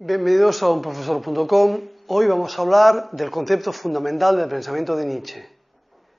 Bienvenidos a unprofesor.com. Hoy vamos a hablar del concepto fundamental del pensamiento de Nietzsche,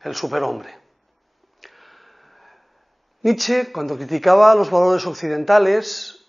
el superhombre. Nietzsche, cuando criticaba los valores occidentales,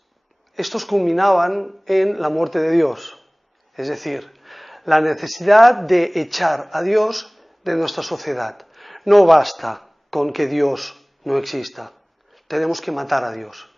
estos culminaban en la muerte de Dios, es decir, la necesidad de echar a Dios de nuestra sociedad. No basta con que Dios no exista, tenemos que matar a Dios.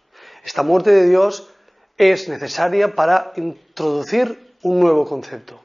Esta muerte de Dios es necesaria para introducir un nuevo concepto,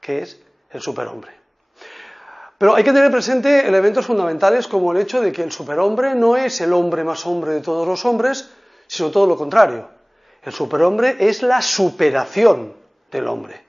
que es el superhombre. Pero hay que tener presente elementos fundamentales como el hecho de que el superhombre no es el hombre más hombre de todos los hombres, sino todo lo contrario. El superhombre es la superación del hombre.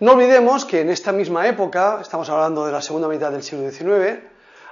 No olvidemos que en esta misma época, estamos hablando de la segunda mitad del siglo XIX,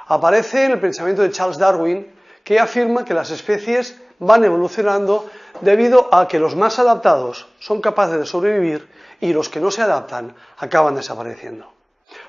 aparece el pensamiento de Charles Darwin que afirma que las especies van evolucionando debido a que los más adaptados son capaces de sobrevivir y los que no se adaptan acaban desapareciendo.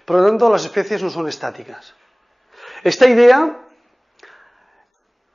Por lo tanto, las especies no son estáticas. Esta idea,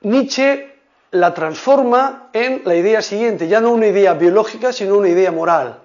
Nietzsche la transforma en la idea siguiente, ya no una idea biológica, sino una idea moral.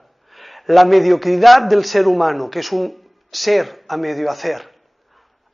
La mediocridad del ser humano, que es un ser a medio hacer,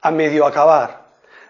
a medio acabar,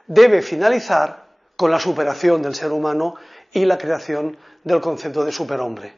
debe finalizar con la superación del ser humano y la creación del concepto de superhombre.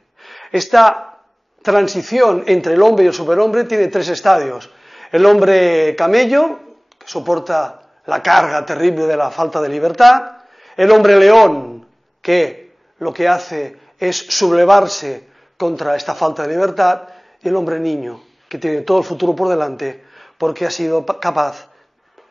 Esta transición entre el hombre y el superhombre tiene tres estadios. El hombre camello, que soporta la carga terrible de la falta de libertad. El hombre león, que lo que hace es sublevarse contra esta falta de libertad. Y el hombre niño, que tiene todo el futuro por delante porque ha sido capaz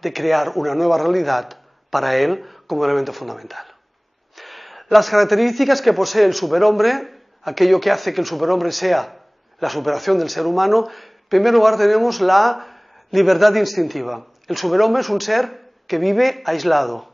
de crear una nueva realidad para él como elemento fundamental. Las características que posee el superhombre, aquello que hace que el superhombre sea la superación del ser humano, en primer lugar tenemos la libertad instintiva. El superhombre es un ser que vive aislado,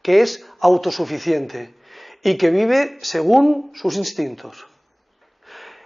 que es autosuficiente y que vive según sus instintos.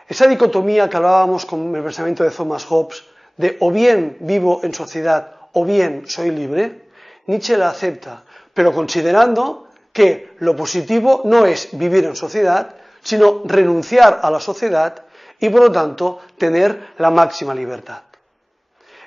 Esa dicotomía que hablábamos con el pensamiento de Thomas Hobbes, de o bien vivo en sociedad o bien soy libre, Nietzsche la acepta, pero considerando que lo positivo no es vivir en sociedad, sino renunciar a la sociedad y por lo tanto tener la máxima libertad.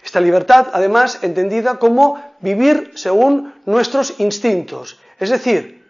Esta libertad, además, entendida como vivir según nuestros instintos, es decir,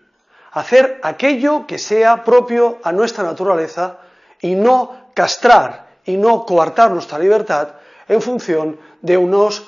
hacer aquello que sea propio a nuestra naturaleza y no castrar y no coartar nuestra libertad en función de unos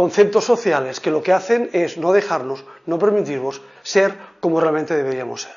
conceptos sociales que lo que hacen es no dejarnos, no permitirnos ser como realmente deberíamos ser.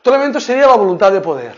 Otro elemento sería la voluntad de poder,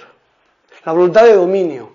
la voluntad de dominio.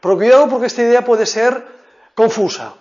Pero cuidado porque esta idea puede ser confusa.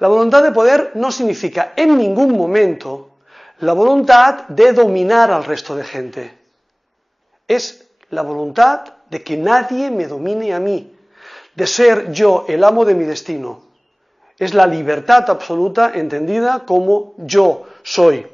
La voluntad de poder no significa en ningún momento la voluntad de dominar al resto de gente. Es la voluntad de que nadie me domine a mí, de ser yo el amo de mi destino, es la libertad absoluta entendida como yo soy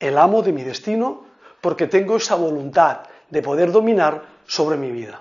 el amo de mi destino porque tengo esa voluntad de poder dominar sobre mi vida.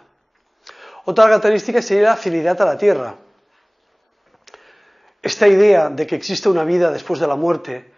Otra característica sería la fidelidad a la tierra. Esta idea de que existe una vida después de la muerte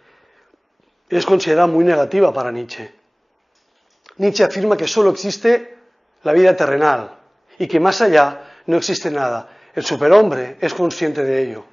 es considerada muy negativa para Nietzsche. Nietzsche afirma que solo existe la vida terrenal y que más allá no existe nada. El superhombre es consciente de ello.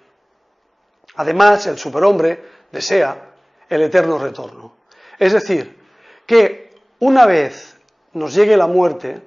Además, el superhombre desea el eterno retorno. Es decir, que una vez nos llegue la muerte,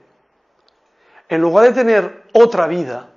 en lugar de tener otra vida,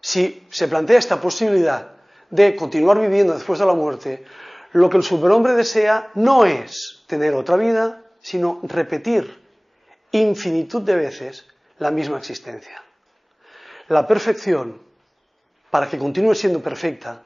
si se plantea esta posibilidad de continuar viviendo después de la muerte, lo que el superhombre desea no es tener otra vida, sino repetir infinitud de veces la misma existencia. La perfección, para que continúe siendo perfecta,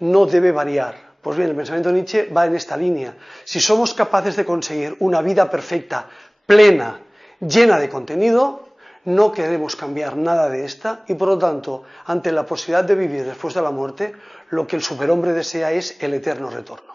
no debe variar. Pues bien, el pensamiento de Nietzsche va en esta línea. Si somos capaces de conseguir una vida perfecta, plena, llena de contenido, no queremos cambiar nada de esta y por lo tanto, ante la posibilidad de vivir después de la muerte, lo que el superhombre desea es el eterno retorno.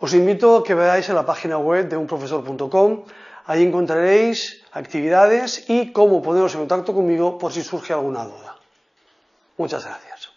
Os invito a que veáis en la página web de unprofesor.com. Ahí encontraréis actividades y cómo poneros en contacto conmigo por si surge alguna duda. Muchas gracias.